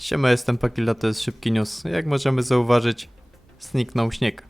Siema, jestem Pakila, to jest szybki news. Jak możemy zauważyć, zniknął śnieg.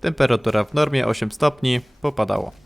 Temperatura w normie 8 stopni, popadało.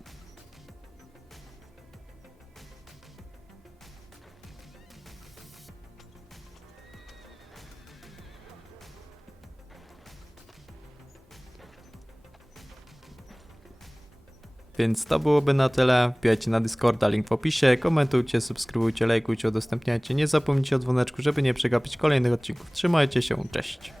Więc to byłoby na tyle. Wbijajcie na Discorda, link w opisie. Komentujcie, subskrybujcie, lajkujcie, udostępniajcie. Nie zapomnijcie o dzwoneczku, żeby nie przegapić kolejnych odcinków. Trzymajcie się, cześć.